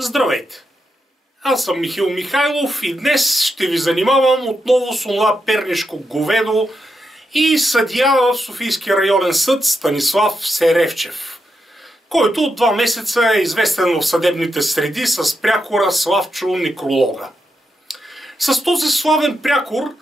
Здравейте! Аз съм Михил Михайлов и днес ще ви занимавам отново с това пернишко говедо и съдия в Софийския районен съд Станислав Серевчев, който от два месеца е известен в съдебните среди с прякора Славчо Некролога. С този славен прякор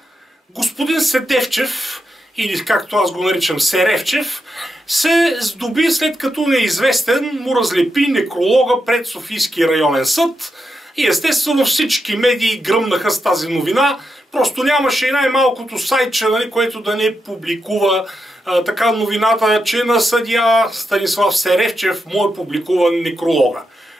господин Седевчев или както аз го наричам Серевчев, се здоби след като неизвестен му разлепи некролога пред Софийски районен съд и естествено всички медии гръмнаха с тази новина. Просто нямаше и най-малкото сайтче, нали, което да не публикува а, така новината, че на съдия Станислав Серевчев му е публикуван некролога.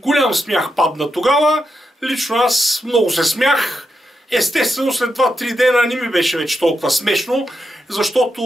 Голям смях падна тогава. Лично аз много се смях. Естествено, след 2-3 дена не ми беше вече толкова смешно, защото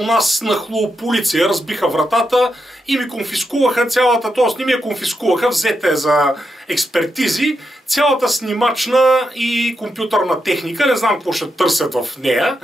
у нас нахлу полиция, разбиха вратата и ми конфискуваха цялата, т.е. не ми я конфискуваха, взете за експертизи, цялата снимачна и компютърна техника, не знам какво ще търсят в нея,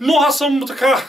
но аз съм така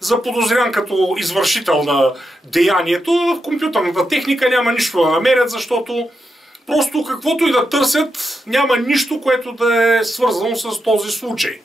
заподозрян като извършител на деянието. В компютърната техника няма нищо да намерят, защото Просто каквото и да търсят, няма нищо, което да е свързано с този случай.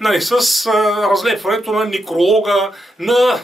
Нали, с а, разлепването на некролога, на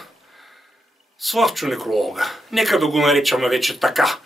Славчо некролога. Нека да го наричаме вече така.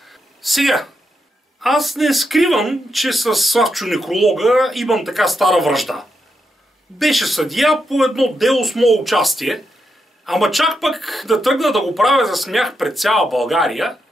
Сега, аз не скривам, че с Славчо некролога имам така стара връжда. Беше съдия по едно дело с мое участие, ама чак пък да тръгна да го правя за смях пред цяла България –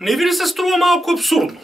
не ви ли се струва малко абсурдно?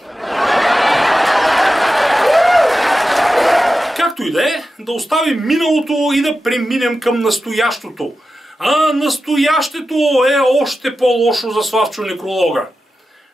Както и да е, да оставим миналото и да преминем към настоящото. А настоящето е още по-лошо за Славчо Некролога.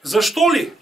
Защо ли?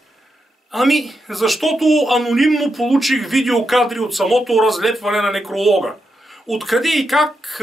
Ами, защото анонимно получих видеокадри от самото разлепване на некролога. Откъде и как,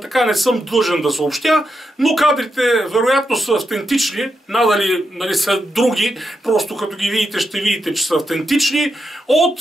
така не съм длъжен да съобщя, но кадрите вероятно са автентични, надали нали, са други, просто като ги видите ще видите, че са автентични, от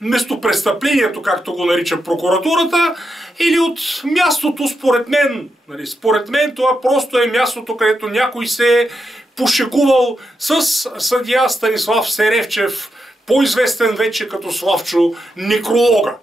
местопрестъплението, както го нарича прокуратурата, или от мястото, според мен. Нали, според мен това просто е мястото, където някой се е пошегувал с съдия Станислав Серевчев, по-известен вече като Славчо Некролога.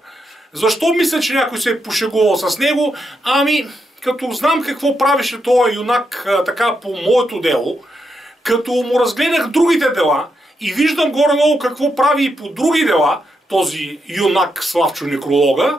Защо мисля, че някой се е пошегувал с него? Ами, като знам какво правеше този юнак така по моето дело, като му разгледах другите дела и виждам горе-долу какво прави и по други дела този юнак Славчо Некролога,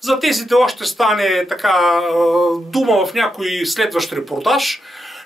за тези дела ще стане така дума в някой следващ репортаж,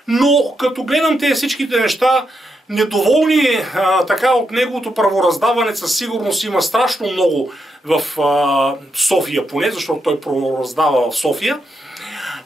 но като гледам тези всичките неща, недоволни а, така от неговото правораздаване със сигурност има страшно много в а, София поне, защото той правораздава в София.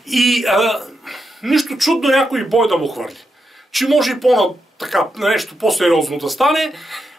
И а, нищо чудно някой бой да му хвърли. Че може и по така, нещо по-сериозно да стане.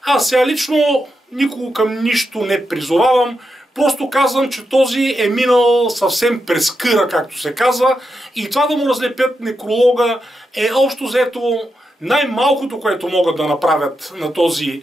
Аз сега лично никого към нищо не призовавам. Просто казвам, че този е минал съвсем през къра, както се казва. И това да му разлепят некролога е общо взето най-малкото, което могат да направят на този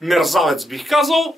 мерзавец, бих казал.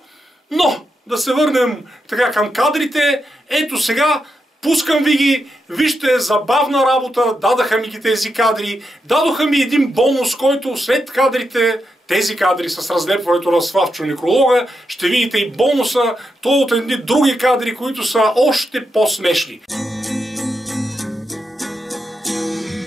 Но да се върнем така към кадрите. Ето сега пускам ви ги, вижте, забавна работа, дадаха ми ги тези кадри, дадоха ми един бонус, който след кадрите, тези кадри с разлепването на Славчо Некролога, ще видите и бонуса, то от едни други кадри, които са още по-смешни.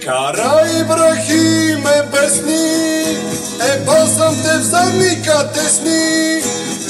Кара Ибрахиме песни, е съм те в задника тесни,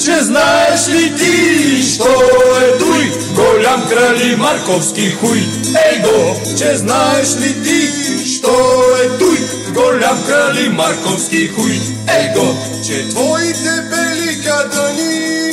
че знаеш ли ти, що е той, голям крали Марковски хуй. Ей го, че знаеш ли ти, що е той, голям крали Марковски хуй. Ей го, че твоите бели кадани,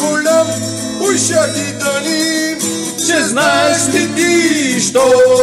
голям уйшаки дани, че знаеш ли ти, що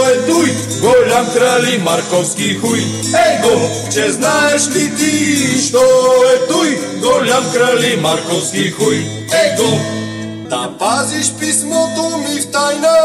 е той, голям крали Марковски хуй. Ей го, че знаеш ли ти, що е той, голям крали Марковски хуй. Ей го, да пазиш писмото ми в тайна,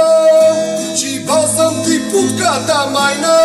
чипал съм ти путката майна,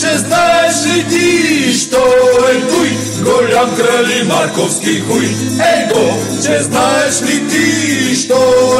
че знаеш ли ти, що е той, голям крали Марковски хуй. Ей го, че знаеш ли ти, що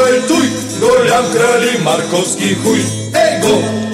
е той, голям крали Марковски хуй. Ей го,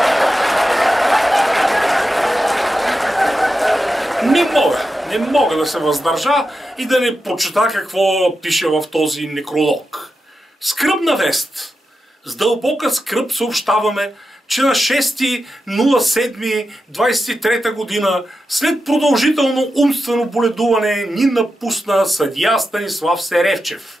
не мога да се въздържа и да не прочета какво пише в този некролог. Скръбна вест. С дълбока скръп съобщаваме, че на 6.07.23 година, след продължително умствено боледуване, ни напусна съдия Станислав Серевчев.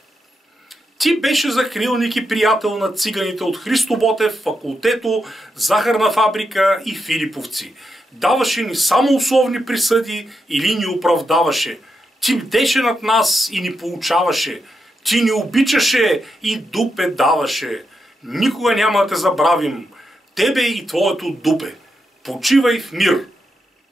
Ти беше захрилник и приятел на циганите от Христо Ботев, факултето, захарна фабрика и Филиповци. Даваше ни само условни присъди или ни оправдаваше. Ти бдеше над нас и ни получаваше. Ти ни обичаше и дупе даваше. Никога няма да те забравим тебе и твоето дупе. Почивай в мир.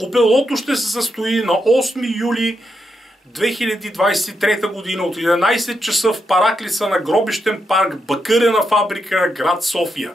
Опелото ще се състои на 8 юли 2023 година от 11 часа в параклиса на гробищен парк Бакърена фабрика, град София.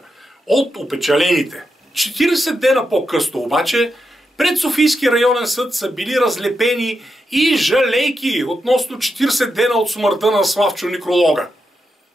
От опечалените. 40 дена по-късно обаче пред Софийски районен съд са били разлепени и жалейки относно 40 дена от смъртта на Славчо Никролога.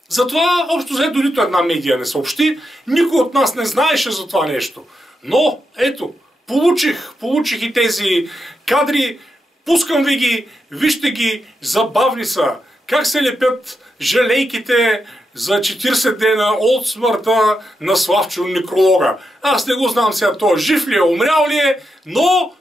Затова общо взето нито една медия не съобщи, никой от нас не знаеше за това нещо. Но, ето, получих, получих и тези кадри, пускам ви ги, вижте ги, забавни са. Как се лепят жалейките за 40 дена от смъртта на Славчо Некролога. Аз не го знам сега той жив ли е, умрял ли е, но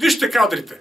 вижте кадрите.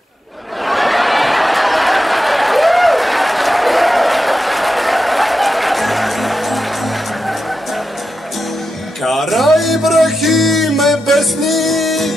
Карай, Ибрахиме, бесни,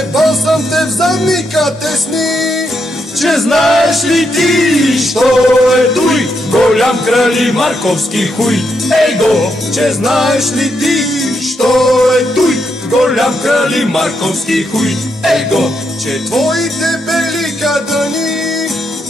ебал съм те в задника тесни. Знаеш ли ти, що е той голям крали Марковски хуй? Ей го, че знаеш ли ти, що е той голям крали Марковски хуй? Ей го, че твоите бели кадани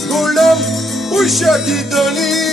голям ушаки дани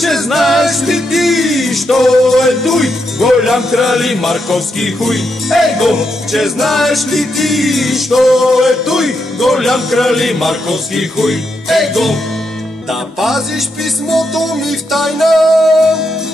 че знаеш ли ти, що е той голям крали Марковски хуй? Ей го, че знаеш ли ти, що е той голям крали Марковски хуй? Ей го, да пазиш писмото ми в тайна,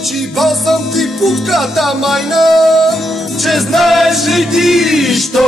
чибал съм ти путката майна. Че знаеш ли ти, що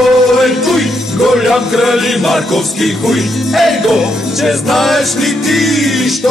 е той голям крали Марковски хуй? Ей го, че знаеш ли ти, що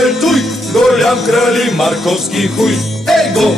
е той голям крали Марковски хуй? Ей го,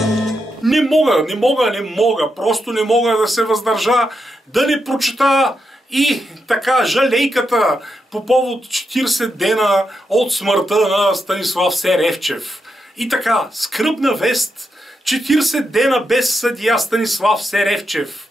Не мога, не мога, не мога, просто не мога да се въздържа да не прочета и така жалейката по повод 40 дена от смъртта на Станислав Серевчев. И така, скръбна вест, 40 дена без съдия Станислав Серевчев.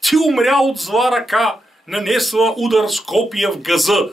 Ти умря от зла ръка, нанесла удар с копия в газа.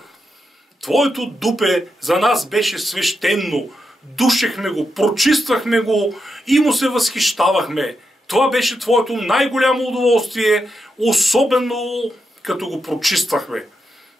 Твоето дупе за нас беше свещенно. Душехме го, прочиствахме го и му се възхищавахме. Това беше твоето най-голямо удоволствие, особено като го прочиствахме.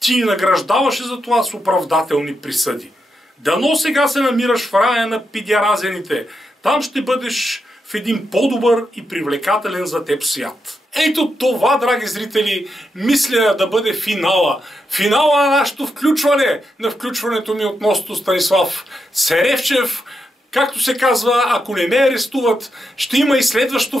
Ти ни награждаваше за това с оправдателни присъди. Дано сега се намираш в рая на пидяразените. Там ще бъдеш в един по-добър и привлекателен за теб свят. Ето това, драги зрители, мисля да бъде финала. Финала на нашето включване, на включването ми относно Станислав Серевчев. Както се казва, ако не ме арестуват, ще има и следващо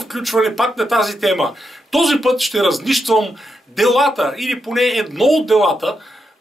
включване пак на тази тема. Този път ще разнищвам делата, или поне едно от делата,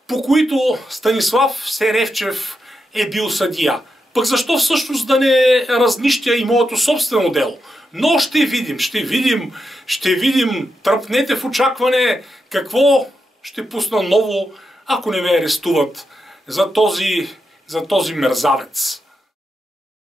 по които Станислав Серевчев е бил съдия. Пък защо всъщност да не разнищя и моето собствено дело? Но ще видим, ще видим, ще видим, тръпнете в очакване какво ще пусна ново, ако не ме арестуват за този, за този мерзавец.